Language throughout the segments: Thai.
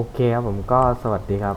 โอเคครับผมก็สวัสดีครับ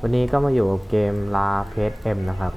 วันนี้ก็มาอยู่กับเกมลาเพสเอ็มนะครับ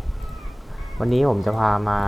วันนี้ผมจะพามา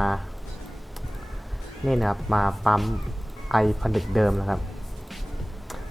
นี่นะครับมาปั๊มไอผนึกเดิมนะครับ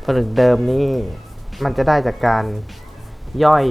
ผนึกเดิมนี่มันจะได้จากการย่อย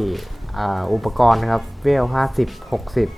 ออุปกรณ์นะครับเวลห้าสิบหกสิบ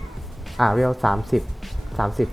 อ่าเวลสามสิบสามสิบ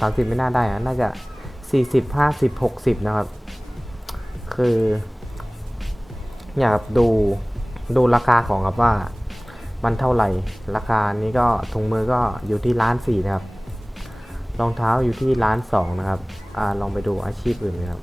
สามสิบไม่น่าได้อะน่าจะสี่สิบห้าสิบหกสิบนะครับ คือ อยากครับดูดูราคาของครับว่ามันเท่าไหร่ ราคานี้ก็ถุงมือก็อยู่ที่ล้านสี่นะครับรองเท้าอยู่ที่ล้านสองนะครับอ่าลองไปดูอาชีพอื่นนะครับ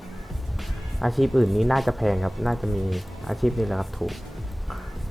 อาชีพอื่นนี้น่าจะแพงครับ น่าจะมีอาชีพนี้แหละครับถูก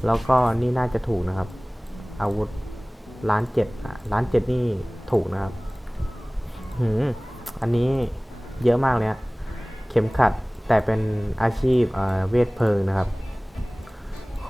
แล้วก็นี่น่าจะถูกนะครับ อาวุธล้านเจ็ดล้านเจ็ดนี่ถูกนะครับหืมอันนี้เยอะมากเลยเข็มขัดแต่เป็นอาชีพเอ่อเวทเพลิงนะครับ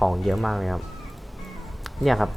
ของเยอะมากเลยครับ เนี่ยครับ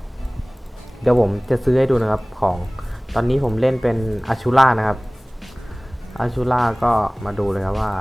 เดี๋ยวผมจะซื้อให้ดูนะครับของตอนนี้ผมเล่นเป็นอาชูล่านะครับอาชูล่าก็มาดูเลยครับว่า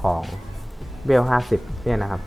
ของเบลห้าสิบเนี่ยนะครับ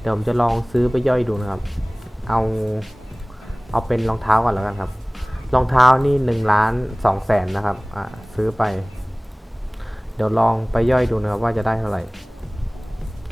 เดี๋ยวผมจะลองซื้อไปย่อยดูนะครับ เอาเอาเป็นรองเท้าก่อนแล้วกันครับรองเท้านี่หนึ่งล้านสองแสนนะครับอ่าซื้อไป เดี๋ยวลองไปย่อยดูนะครับว่าจะได้เท่าไหร่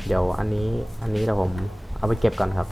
เดี๋ยวอันนี้อันนี้เดี๋ยวผม เอาไปเก็บก่อนครับ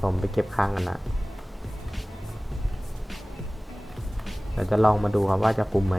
ผมไปเก็บค้างกันนะเดี๋ยวจะลองมาดูครับว่าจะคุ้มไหม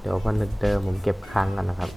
เดี๋ยวพันนึกเดิมผมเก็บค้างกันนะครับ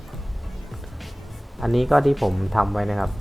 อันนี้ก็ที่ผมทำไว้นะครับ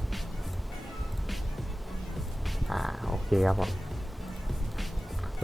อ่าโอเคครับผม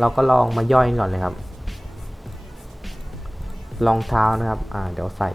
เราก็ลองมาย่อยก่อนเลยครับ รองเท้านะครับ อ่า เดี๋ยวใส่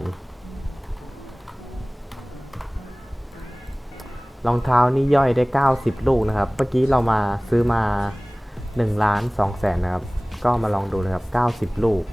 รองเท้านี่ย่อยได้ 90 ลูกนะครับ เมื่อกี้เรามาซื้อมา1ล้าน2แสนนะครับ ก็มาลองดูนะครับ 90 ลูก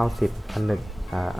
90พันหนึ่งอ่า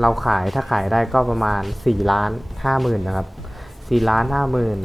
เราขายถ้าขายได้ก็ประมาณ4ล้าน5หมื่นนะครับ4ล้าน5หมื่น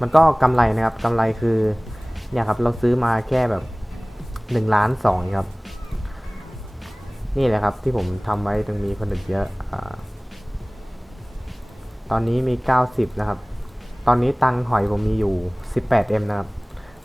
มันก็กำไรนะครับกำไรคือ เนี่ยครับ เราซื้อมาแค่แบบ1ล้าน2ครับ นี่แหละครับที่ผมทำไว้ถึงมีผนึกเยอะอตอนนี้มี 90 นะครับ ตอนนี้ตังหอยผมมีอยู่ 18M นะครับ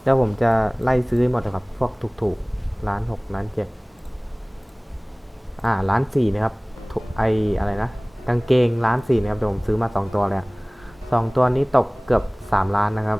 แล้วผมจะไล่ซื้อหมดนะครับ พวกถูกๆล้าน6ล้าน7อ่าล้าน4นะครับไออะไรนะกางเกงล้าน4นะครับเดี๋ยวผมซื้อมา 2 ตัวเลยสองตัวนี้ตกเกือบ 3 ล้านนะครับ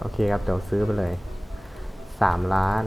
โอเคครับ เดี๋ยวซื้อไปเลย 3 ล้าน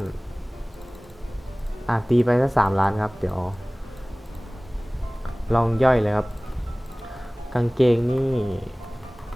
อะตีไปสักสามล้านครับ เดี๋ยว ลองย่อยเลยครับ กางเกงนี่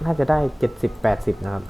น่าจะได้เจ็ดสิบแปดสิบนะครับ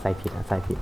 ใส่ผิดนะใส่ผิด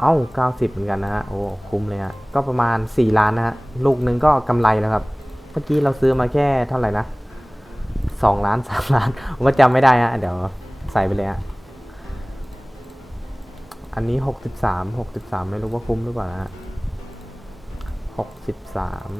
เอ้าเก้าสิบเหมือนกันนะฮะ โอ้ คุ้มเลยฮะ ก็ประมาณสี่ล้านนะฮะ ลูกหนึ่งก็กำไรแล้วครับ เมื่อกี้เราซื้อมาแค่เท่าไหร่นะสองล้านสามล้าน ผมก็จำไม่ได้ฮะ เดี๋ยวใส่ไปเลยฮะ อันนี้หกสิบสามหกสิบสามไม่รู้ว่าคุ้มหรือเปล่านะฮะหกสิบสาม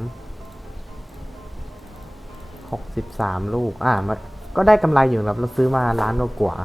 หกสิบสามลูก อ่ามันก็ได้กำไรอยู่ครับเราซื้อมาล้านกว่า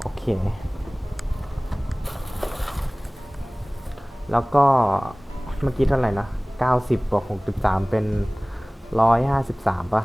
โอเค แล้วก็เมื่อกี้เท่าไหร่นะเก้าสิบบวกหกสิบสามเป็นร้อยห้าสิบสามป่ะ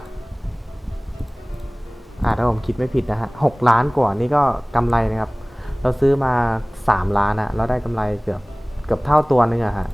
อ่าถ้าผมคิดไม่ผิดนะฮะหกล้านกว่านี่ก็กำไรนะครับ เราซื้อมาสามล้านอะเราได้กำไรเกือบเกือบเท่าตัวนึงอะฮะ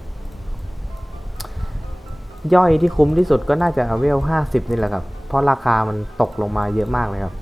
ย่อยที่คุ้มที่สุดก็น่าจะเวลห้าสิบนี่แหละครับ เพราะราคามันตกลงมาเยอะมากเลยครับ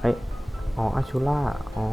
เฮ้ยอ๋ออาชูล่าอ๋อ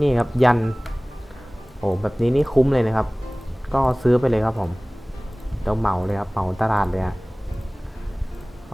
นี่ครับยัน โอ้แบบนี้นี่คุ้มเลยนะครับ ก็ซื้อไปเลยครับผมเดี๋ยวเหมาเลยครับเหมาตลาดเลยอะ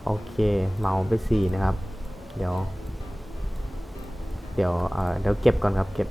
โอเคเหมาไปสี่นะครับ เดี๋ยว เดี๋ยวเดี๋ยวเก็บก่อนครับเก็บ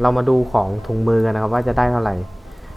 เรามาดูของถุงมือกันนะครับ ว่าจะได้เท่าไหร่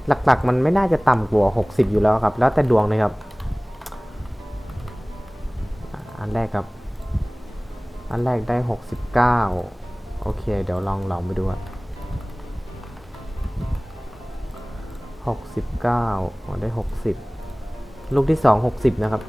หลักๆ มันไม่น่าจะต่ำกว่าหกสิบอยู่แล้วครับ แล้วแต่ดวงเลยครับ อันแรกครับ อันแรกได้หกสิบเก้าโอเค เดี๋ยวลองลองไปดูหกสิบเก้าได้หกสิบลูกที่สองหกสิบนะครับ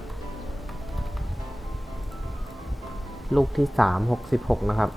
ลูกที่สามหกสิบหกนะครับ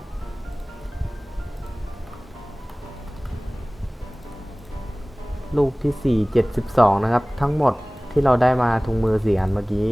ลูกที่สี่เจ็ดสิบสองนะครับ ทั้งหมดที่เราได้มาถุงมือเสี่อันเมื่อกี้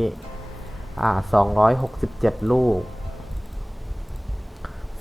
อ่าสองร้อยหกสิบเจ็ดลูก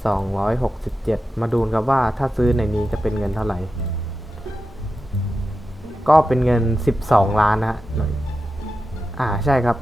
สองร้อยหกสิบเจ็ดมาดูกันครับว่าถ้าซื้อในนี้จะเป็นเงินเท่าไหร่ ก็เป็นเงินสิบสองล้านนะฮะอ่าใช่ครับ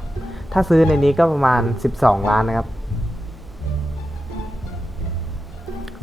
ถ้าซื้อในนี้ก็ประมาณสิบสองล้านนะครับ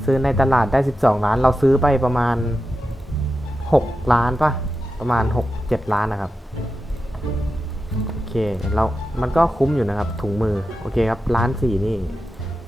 ซื้อในตลาดได้สิบสองล้าน เราซื้อไปประมาณหกล้านปะประมาณหกเจ็ดล้านนะครับ โอเคเรามันก็คุ้มอยู่นะครับ ถุงมือ โอเคครับ ล้านสี่นี่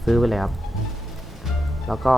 ซื้อไปเลยครับ แล้วก็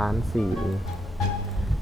ล้านสี่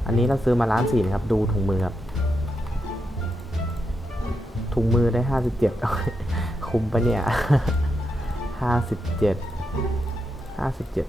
อันนี้เราซื้อมาล้านสี่นะครับ ดูถุงมือครับ ถุงมือได้ห้าสิบเจ็ดคุ้มปะเนี่ยห้าสิบเจ็ดห้าสิบเจ็ด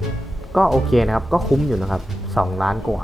ก็โอเคนะครับ ก็คุ้มอยู่นะครับสองล้านกว่า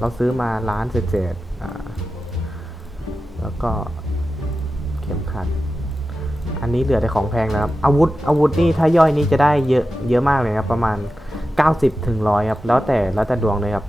เราซื้อมาล้านเศษแล้วก็เข็มขัด อันนี้เหลือแต่ของแพงนะครับ อาวุธ อาวุธนี่ถ้าย่อยนี่จะได้เยอะ เยอะมากเลยครับ ประมาณ 90ถึง100ครับ แล้วแต่แล้วแต่ดวงเลยครับ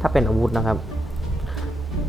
ถ้าเป็นอาวุธนะครับ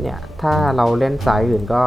เนี่ย ถ้าเราเล่นสายอื่นก็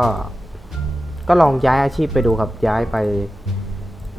ก็ลองย้ายอาชีพไปดูครับ ย้ายไป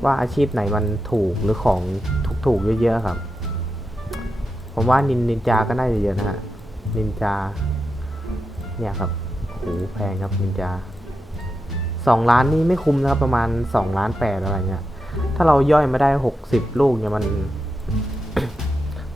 ว่าอาชีพไหนมันถูกหรือของ ถูกเยอะๆครับ ผมว่านินนินจา ก็น่าจะเยอะนะฮะ นินจา เนี่ยครับโอ้โหแพงครับนินจาสองล้านนี่ไม่คุ้มนะครับ ประมาณสองล้านแปดอะไรเงี้ย ถ้าเราย่อยมาได้หกสิบลูกเนี่ยมัน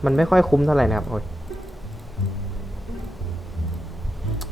มันไม่ค่อยคุ้มเท่าไหร่นะครับโอ้ย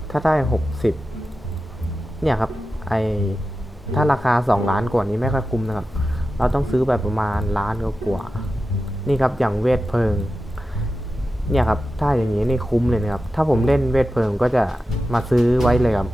ถ้าได้หกสิบเนี่ยครับ ไอถ้าราคาสองล้านกว่านี้ไม่ค่อยคุ้มนะครับ เราต้องซื้อแบบประมาณล้านกว่า นี่ครับอย่างเวทเพลิงเนี่ยครับถ้าอย่างนี้นี่คุ้มเลยนะครับ ถ้าผมเล่นเวทเพลิงก็จะมาซื้อไว้เลยครับ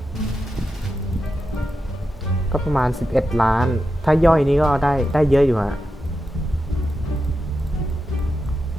ก็ประมาณ 11 ล้าน ถ้าย่อยนี้ก็ได้ได้เยอะอยู่ฮะ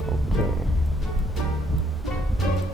โอเค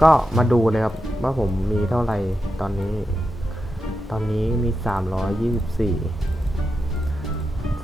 ก็มาดูเลยครับ ว่าผมมีเท่าไหร่ตอนนี้ ตอนนี้มี 324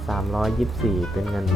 324 เป็นเงิน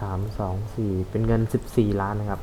สามสองสี่เป็นเงินสิบสี่ล้านนะครับ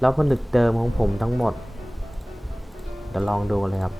แล้วผนึกเดิมของผมทั้งหมดเดี๋ยวลองดูเลยครับ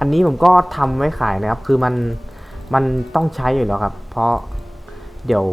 อันนี้ผมก็ทำไว้ขายนะครับ คือมันมันต้องใช้อยู่แล้วครับ เพราะเดี๋ยว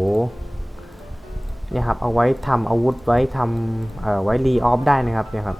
เนี่ยครับเอาไว้ทำอาวุธไว้ทำเอ่อไว้รีออฟได้นะครับเนี่ยครับ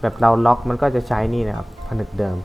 แบบเราล็อกมันก็จะใช้นี่นะครับผนึกเดิม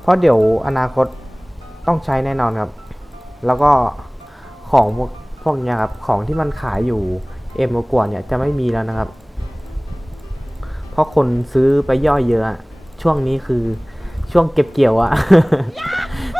เพราะเดี๋ยวอนาคตต้องใช้แน่นอนครับ แล้วก็ของพวกพวกนี้ครับของที่มันขายอยู่เอ็มกว่าเนี่ยจะไม่มีแล้วนะครับ เพราะคนซื้อไปย่อยเยอะอะ ช่วงนี้คือช่วงเก็บเกี่ยวอะ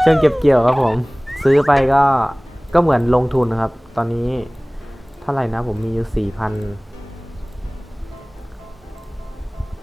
ช่วงเก็บเกี่ยวครับผม ซื้อไปก็ก็เหมือนลงทุนนะครับ ตอนนี้เท่าไหร่นะผมมีอยู่สี่พัน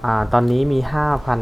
อ่าตอนนี้มีห้าพัน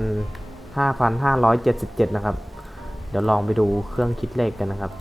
ห้าพันห้าร้อยเจ็ดสิบเจ็ดนะครับ เดี๋ยวลองไปดูเครื่องคิดเลขกันนะครับ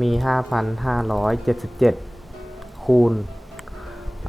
มี 5,577 คูณ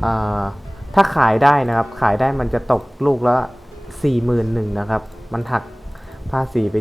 อ่าถ้าขายได้นะครับ ขายได้มันจะตกลูกละ41,000นะครับ มันหักภาษีไป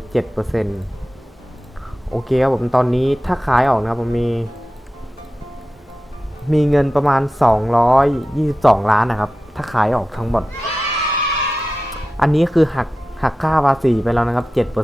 7%โอเคครับผมตอนนี้ถ้าขายออกนะครับผมมี มีเงินประมาณ 222 ล้านนะครับ ถ้าขายออกทั้งหมด อันนี้คือหักหักค่าภาษีไปแล้วนะครับ 7%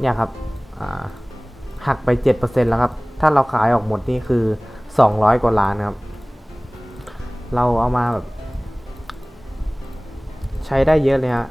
เนี่ยครับอ่า หักไป 7%แล้วครับ ถ้าเราขายออกหมดนี่คือ 200 กว่าล้านครับ เราเอามาแบบ ใช้ได้เยอะเลยฮะ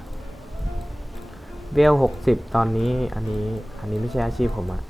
เวล60 ตอนนี้อันนี้อันนี้ไม่ใช่อาชีพผมอะ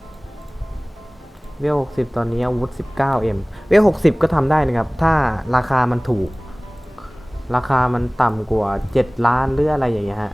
เวล60 ตอนนี้อาวุธ 19M เวล60 ก็ทำได้นะครับ ถ้าราคามันถูก ราคามันต่ำกว่า 7 ล้านหรืออะไรอย่างเงี้ยฮะ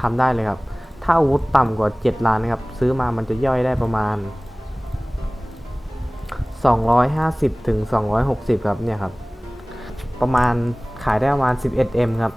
ทำได้เลยครับ ถ้าอาวุธต่ำกว่า 7 ล้านนะครับ ซื้อมามันจะย่อยได้ประมาณ 250ถึง260 ครับเนี่ยครับ ประมาณขายได้ประมาณ 11M ครับ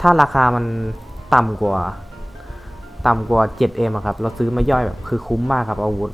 ถ้าราคามันต่ำกว่า ต่ำกว่า 7M อะครับ เราซื้อมาย่อยแบบคือคุ้มมากครับอาวุธ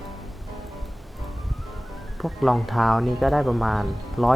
พวกรองเท้านี่ก็ได้ประมาณ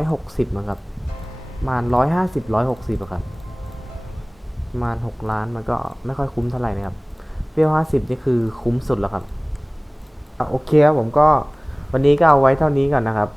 160มั้งครับประมาณร้อยห้าสิบร้อยหกสิบอะครับประมาณหกล้านมันก็ไม่ค่อยคุ้มเท่าไหร่นะครับเวลห้าสิบนี่คือคุ้มสุดแล้วครับอะโอเคครับผมก็ วันนี้ก็เอาไว้เท่านี้ก่อนนะครับ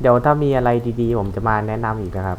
เดี๋ยวถ้ามีอะไรดีๆ ผมจะมาแนะนำอีกนะครับ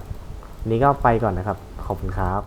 วันนี้ก็ไปก่อนนะครับ ขอบคุณครับ